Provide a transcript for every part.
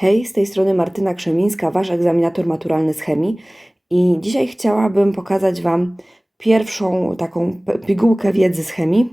Hej, z tej strony Martyna Krzemińska, Wasz egzaminator maturalny z chemii i dzisiaj chciałabym pokazać Wam pierwszą taką pigułkę wiedzy z chemii.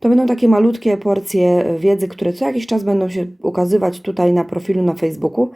To będą takie malutkie porcje wiedzy, które co jakiś czas będą się ukazywać tutaj na profilu na Facebooku.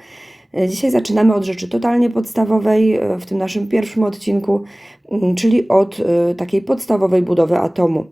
E, Dzisiaj zaczynamy od rzeczy totalnie podstawowej e, w tym naszym pierwszym odcinku, mm, czyli od e, takiej podstawowej budowy atomu.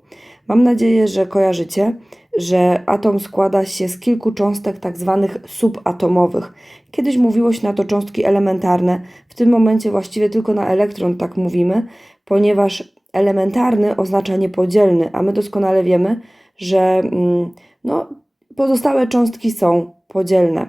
Mam nadzieję, że kojarzycie, że atom składa się z kilku cząstek tak zwanych subatomowych. Kiedyś mówiło się na to cząstki elementarne, w tym momencie właściwie tylko na elektron tak mówimy, ponieważ elementarny oznacza niepodzielny, a my doskonale wiemy, że mm, no, pozostałe cząstki są podzielne.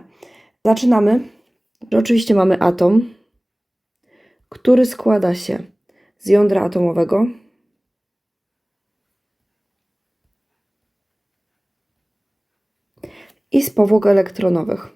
Zaczynamy. Oczywiście mamy atom, który składa się z jądra atomowego, i z powłok elektronowych.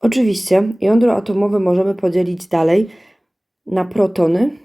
Oczywiście jądro atomowe możemy podzielić dalej na protony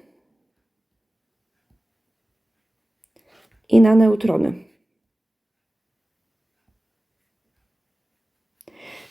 i na neutrony.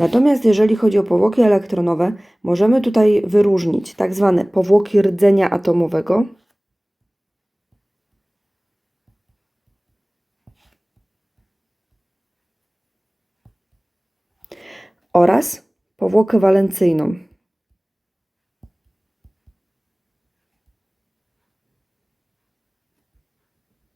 Natomiast jeżeli chodzi o powłoki elektronowe, możemy tutaj wyróżnić tak zwane powłoki rdzenia atomowego oraz powłokę walencyjną.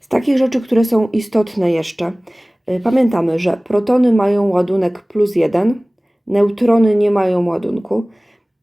Z takich rzeczy, które są istotne jeszcze, pamiętamy, że protony mają ładunek plus 1, neutrony nie mają ładunku,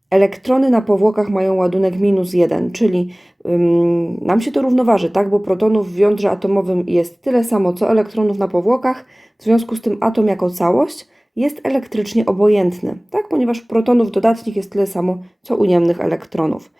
elektrony na powłokach mają ładunek minus 1, czyli ym, nam się to równoważy, tak? Bo protonów w jądrze atomowym jest tyle samo, co elektronów na powłokach, w związku z tym atom jako całość jest elektrycznie obojętny, tak? Ponieważ protonów dodatnich jest tyle samo, co ujemnych elektronów.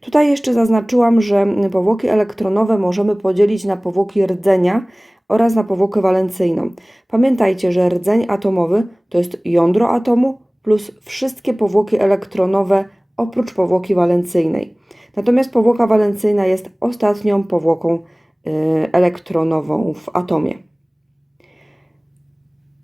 Tutaj jeszcze zaznaczyłam, że powłoki elektronowe możemy podzielić na powłoki rdzenia oraz na powłokę walencyjną. Pamiętajcie, że rdzeń atomowy to jest jądro atomu plus wszystkie powłoki elektronowe oprócz powłoki walencyjnej. Natomiast powłoka walencyjna jest ostatnią powłoką y, elektronową w atomie.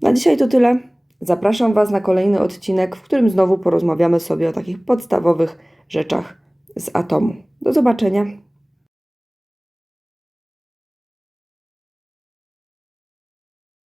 Na dzisiaj to tyle. Zapraszam Was na kolejny odcinek, w którym znowu porozmawiamy sobie o takich podstawowych rzeczach z atomu. Do zobaczenia.